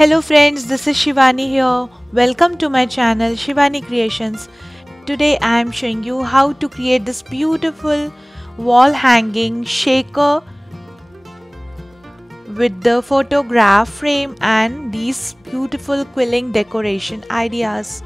Hello friends, this is Shivani here. Welcome to my channel Shivani Creations. Today I am showing you how to create this beautiful wall hanging shaker with the photograph frame and these beautiful quilling decoration ideas.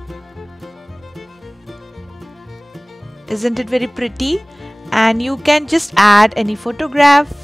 Isn't it very pretty? And you can just add any photograph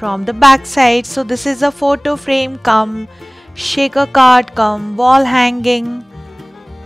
from the back side. So this is a photo frame come shaker card come wall hanging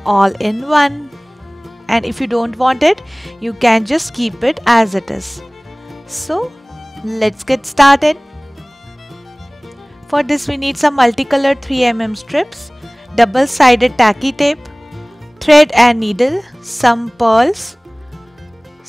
all in one. And if you don't want it you can just keep it as it is. So let's get started. For this we need some multicolored 3mm strips double sided tacky tape thread and needle some pearls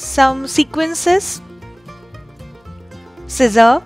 some sequences scissor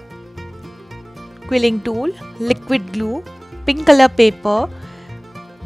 quilling tool, liquid glue, pink color paper,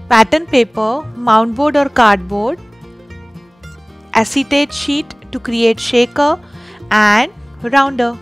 pattern paper, mount board or cardboard, acetate sheet to create shaker and rounder.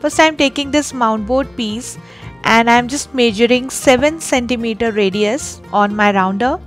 First I am taking this mount board piece and I am just measuring 7 centimeter radius on my rounder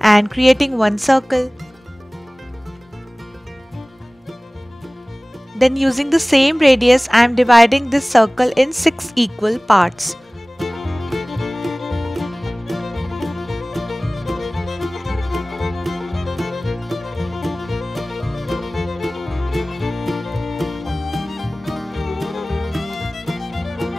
and creating one circle. Then using the same radius I am dividing this circle in 6 equal parts.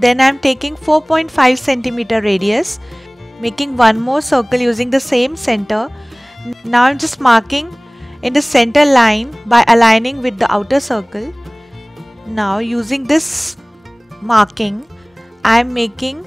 Then I am taking 4.5 centimeter radius, making one more circle using the same center. Now I am just marking in the center line by aligning with the outer circle. Now using this marking, I am making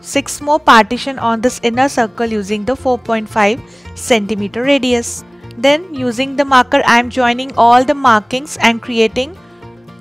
6 more partition on this inner circle using the 4.5 centimeter radius. Then using the marker I am joining all the markings and creating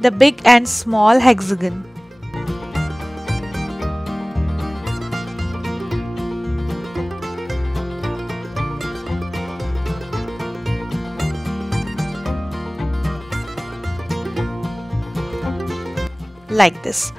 the big and small hexagon. Like this.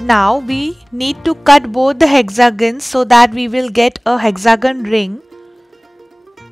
Now we need to cut both the hexagons so that we will get a hexagon ring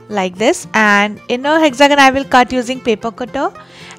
like this and inner hexagon I will cut using paper cutter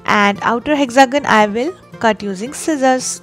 and outer hexagon I will cut using scissors.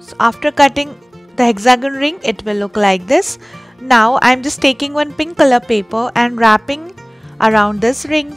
So after cutting the hexagon ring it will look like this. Now I am just taking one pink color paper and wrapping around this ring.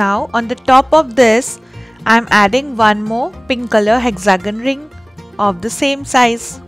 Now on the top of this I am adding one more pink color hexagon ring of the same size.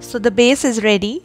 So the base is ready.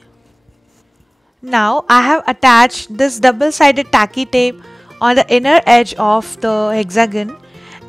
Now I have attached this double-sided tacky tape on the inner edge of the hexagon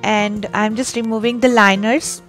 and I'm just removing the liners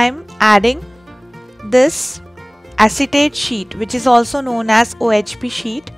Now I am adding this acetate sheet which is also known as OHP sheet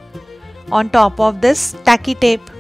on top of this tacky tape.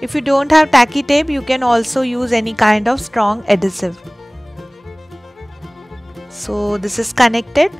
If you don't have tacky tape you can also use any kind of strong adhesive. So this is connected.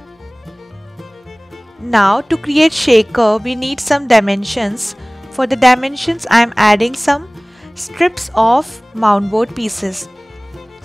Now to create shaker we need some dimensions. For the dimensions I am adding some strips of mount board pieces.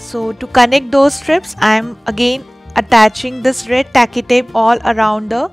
So to connect those strips I am again attaching this red tacky tape all around the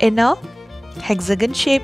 inner hexagon shape.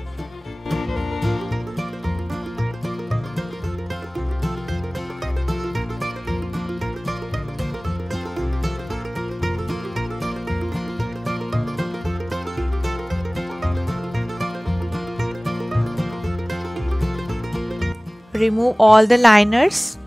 Remove all the liners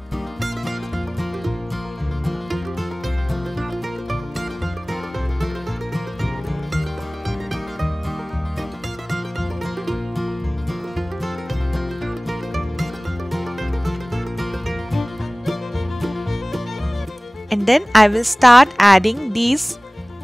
then I will start adding these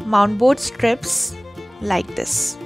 mount board strips like this.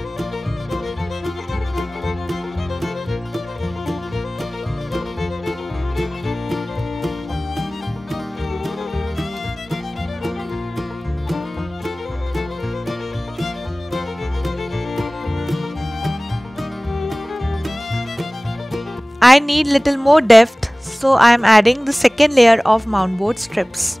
I need little more depth so I am adding the second layer of mount board strips.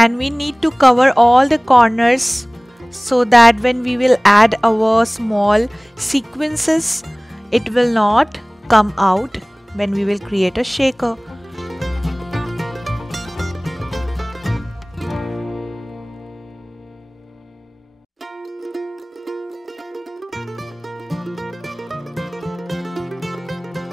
and we need to cover all the corners so that when we will add our small sequences it will not come out when we will create a shaker.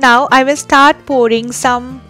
Now I will start pouring some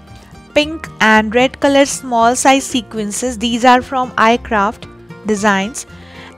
pink and red color small size sequences. These are from iCraft designs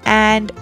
and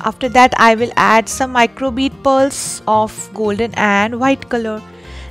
after that I will add some micro bead pearls of golden and white color.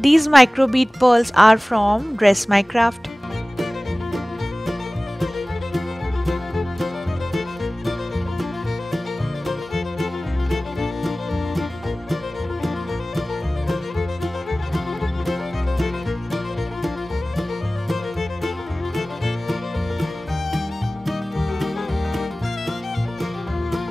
These micro bead pearls are from Dress My Craft.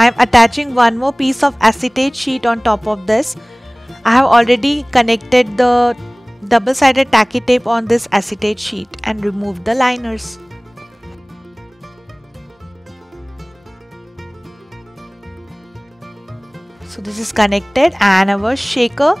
I am attaching one more piece of acetate sheet on top of this. I have already connected the double-sided tacky tape on this acetate sheet and removed the liners. So this is connected and our shaker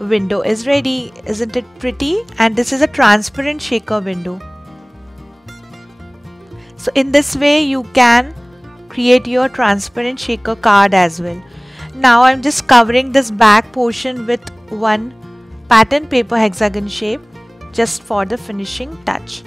window is ready. Isn't it pretty? And this is a transparent shaker window. So in this way you can create your transparent shaker card as well. Now I'm just covering this back portion with one pattern paper hexagon shape just for the finishing touch.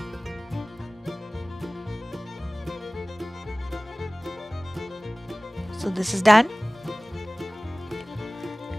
So this is done.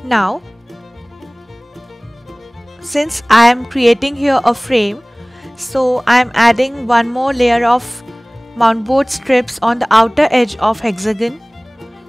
Now since I am creating here a frame so I am adding one more layer of mount board strips on the outer edge of hexagon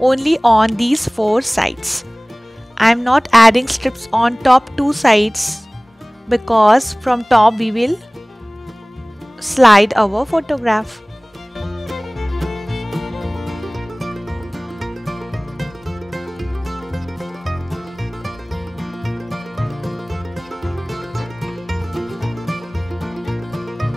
only on these four sides. I am not adding strips on top two sides because from top we will slide our photograph.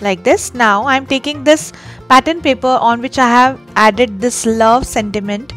Like this. Now I'm taking this pattern paper on which I have added this love sentiment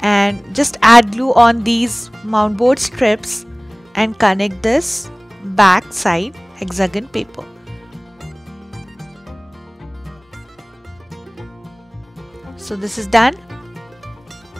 and just add glue on these mount board strips and connect this back side hexagon paper. So this is done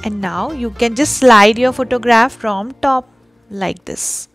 and now you can just slide your photograph from top like this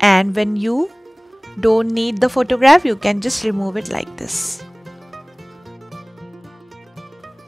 and when you don't need the photograph you can just remove it like this.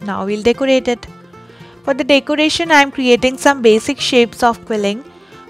Now we'll decorate it. For the decoration I am creating some basic shapes of quilling.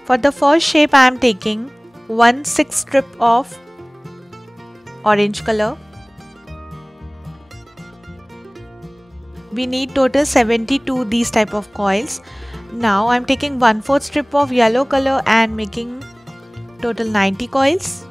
For the first shape I am taking one six strip of orange color. We need total 72 these type of coils. Now I'm taking one fourth strip of yellow color and making total 90 coils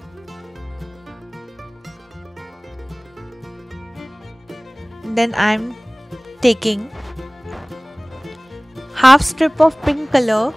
then I'm taking half strip of pink color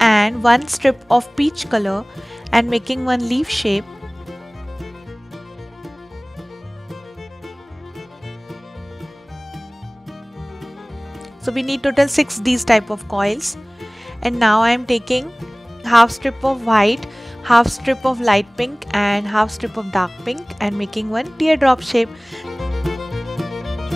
and one strip of peach color and making one leaf shape. So we need total 6 these type of coils. And now I am taking half strip of white half strip of light pink and half strip of dark pink and making one teardrop shape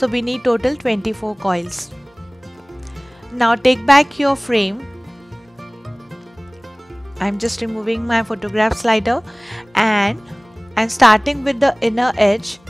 So we need total 24 coils. Now take back your frame. I'm just removing my photograph slider and I'm starting with the inner edge.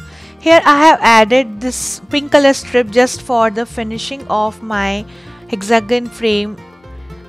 Here I have added this pink color strip just for the finishing of my hexagon frame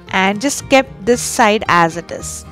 and just kept this side as it is.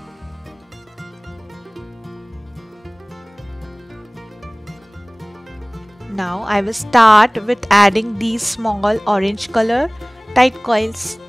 Now I will start with adding these small orange color tight coils.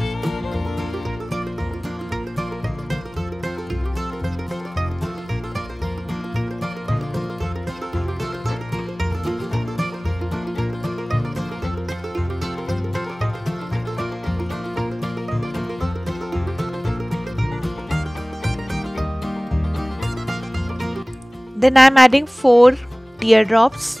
Then I am adding 4 teardrops.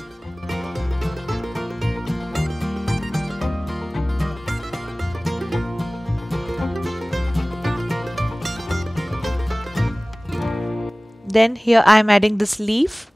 Then here I am adding this leaf.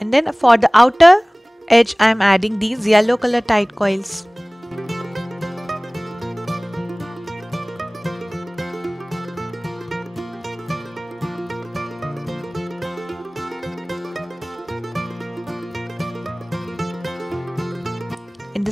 And then for the outer edge I am adding these yellow color tight coils.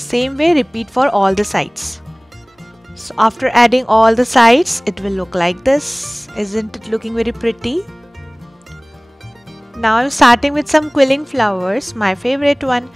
Same way repeat for all the sides. So after adding all the sides it will look like this. Isn't it looking very pretty? Now I'm starting with some quilling flowers my favorite one.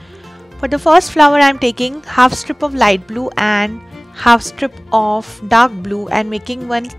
For the first flower I'm taking half strip of light blue and half strip of dark blue and making one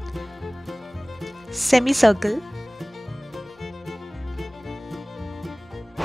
semicircle.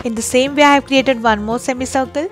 In the same way I have created one more semicircle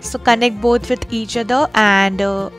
so connect both with each other and uh,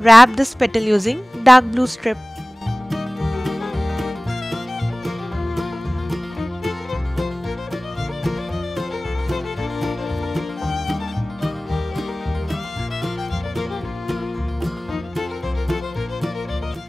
wrap this petal using dark blue strip.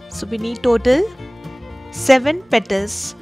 So we need total 7 petals.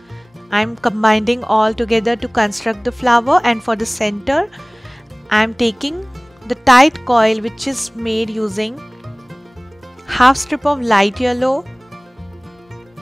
I'm combining all together to construct the flower and for the center I'm taking the tight coil which is made using half strip of light yellow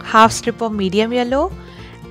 half strip of medium yellow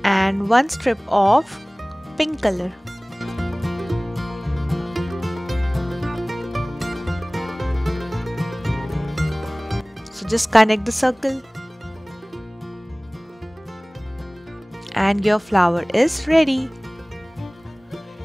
and one strip of pink color so just connect the circle and your flower is ready.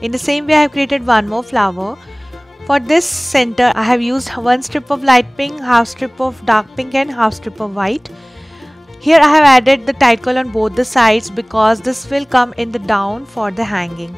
In the same way I have created one more flower. For this center I have used one strip of light pink, half strip of dark pink and half strip of white. Here I have added the tight color on both the sides because this will come in the down for the hanging.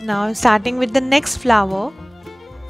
Now starting with the next flower.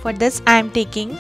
For this I am taking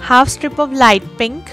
half strip of light pink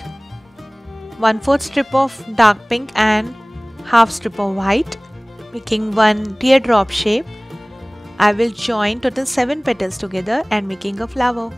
1 4 strip of dark pink and half strip of white making one teardrop shape. I will join total 7 petals together and making a flower.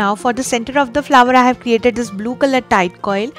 Now for the center of the flower I have created this blue color tight coil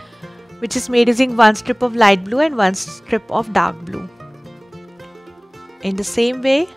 which is made using one strip of light blue and one strip of dark blue. In the same way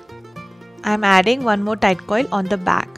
I am adding one more tight coil on the back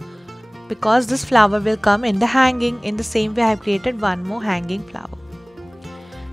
because this flower will come in the hanging in the same way I have created one more hanging flower.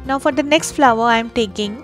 Now for the next flower I am taking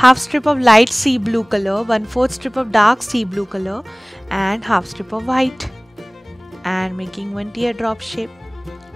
half strip of light sea blue color, one fourth strip of dark sea blue color and half strip of white and making one teardrop shape.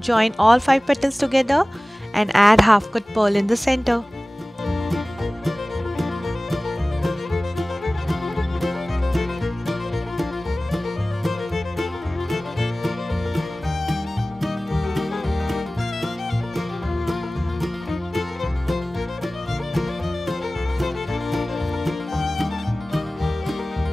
Join all 5 petals together and add half cut pearl in the center.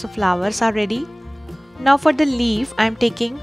So flowers are ready. Now for the leaf I'm taking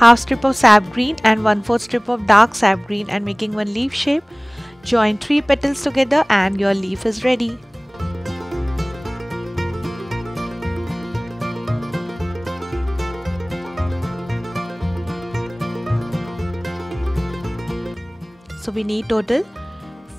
half strip of sap green and one fourth strip of dark sap green and making one leaf shape. Join three petals together and your leaf is ready. So we need total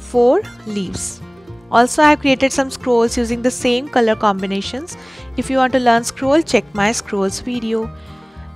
4 leaves also I have created some scrolls using the same color combinations. If you want to learn scroll, check my scrolls video.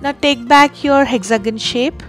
Now take back your hexagon shape.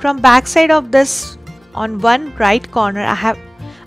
From back side of this on one right corner I have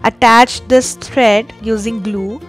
attached this thread using glue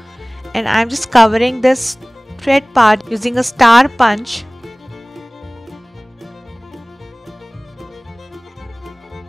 and I am just covering this thread part using a star punch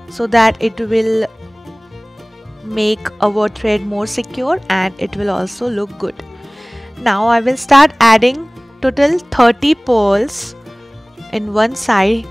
so that it will make our thread more secure and it will also look good. Now I will start adding total 30 pearls in one side.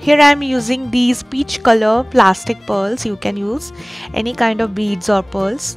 Here I am using these peach color plastic pearls. You can use any kind of beads or pearls.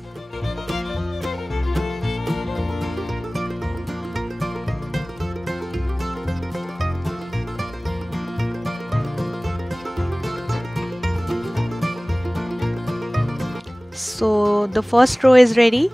The first row is ready.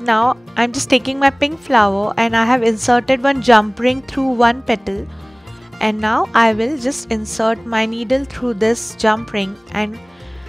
Now I'm just taking my pink flower and I have inserted one jump ring through one petal. And now I will just insert my needle through this jump ring and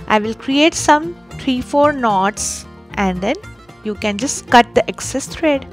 I will create some 3-4 knots and then you can just cut the excess thread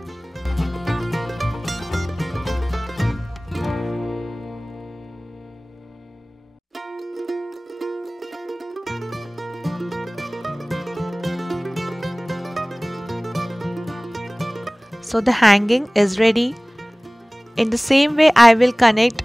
So the hanging is ready. In the same way I will connect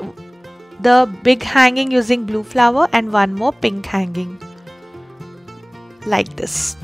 the big hanging using blue flower and one more pink hanging like this.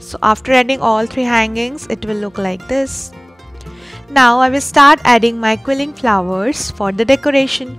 So after adding all three hangings it will look like this. Now I will start adding my quilling flowers for the decoration.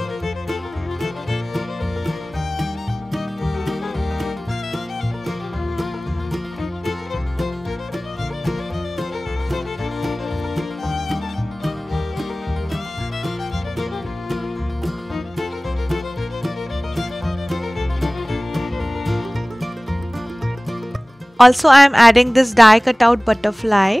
Also I am adding this die cutout butterfly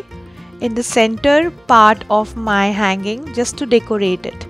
in the center part of my hanging just to decorate it.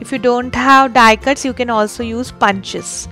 If you don't have die cuts you can also use punches.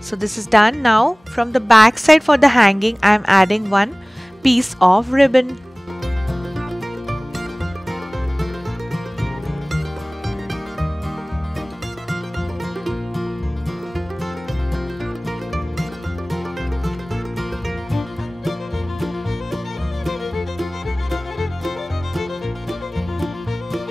So this is done now from the back side for the hanging I am adding one piece of ribbon.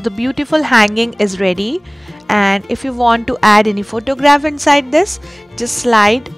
So the beautiful hanging is ready. And if you want to add any photograph inside this just slide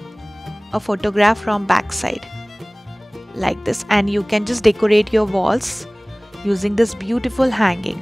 a photograph from backside like this. And you can just decorate your walls using this beautiful hanging.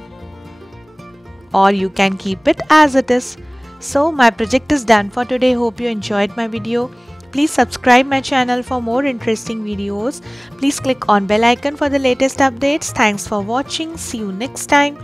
Or you can keep it as it is. So my project is done for today. Hope you enjoyed my video. Please subscribe my channel for more interesting videos. Please click on bell icon for the latest updates. Thanks for watching. See you next time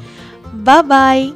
Bye bye.